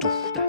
Tuff,